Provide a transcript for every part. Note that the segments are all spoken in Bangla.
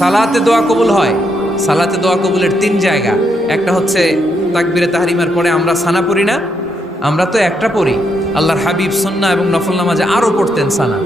সালাতে দোয়া কবুল হয়। সালাতে দোয়া কবুলের তিন জায়গা। একটা হচ্ছে তাকবিরে তাহারিমার পরে আমরা সানা পড়ি না, আমরা তো একটা পড়ি। আল্লাহর হাবিব সন্না এবং নফল নামাজে আরও পড়তেন সানা,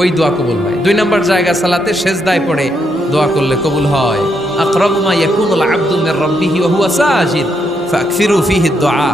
ওই দোয়া কবুল হয়। দুই নম্বর জায়গা সালাতে সেজদায় পড়ে, দোয়া করলে কবুল হয়। আকরাবুমা ইয়াকুনুল আব্দু মির রাব্বিহি ওয়া হুয়া সাজিদ, ফাকফিরু ফিহি দুআ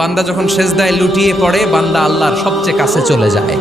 বান্দা যখন সেজদায় লুটিয়ে পড়ে, বান্দা আল্লাহর সবচেয়ে কাছে চলে যায়।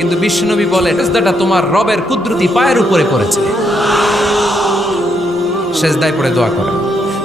কিন্তু বিশ্বনবী বলে, সেজদাটা তোমার রবের কুদরতি পায়ের উপরে পড়েছে। সেজদায় পড়ে দোয়া করেন।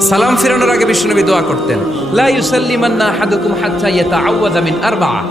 সালাম ফিরানোর আগে বিশ্বনবী দোয়া করতেন, লা ইউসাল্লিমান্না মিন আরবা'a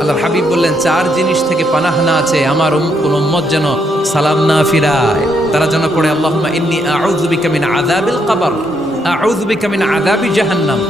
আল্লাহর হাবিব বললেন, চার জিনিস থেকে পানাহ না আছে আমার কোন উম্মত যেন সালাম না ফিরায়। তারা যেন পড়ে, আল্লাহুম্মা ইন্নী কবর। আউযু জাহান্নাম।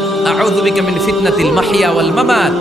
ফিতনাতিল মাহইয়া ওয়াল মামাত।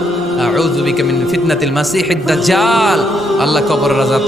ফিতনাতিল মাসিহিদ দাজ্জাল। আল্লাহ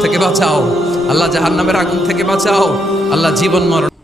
থেকে বাঁচাও। আল্লাহ জাহান্নামের আগুন থেকে বাঁচাও। আল্লাহ জীবন মরণ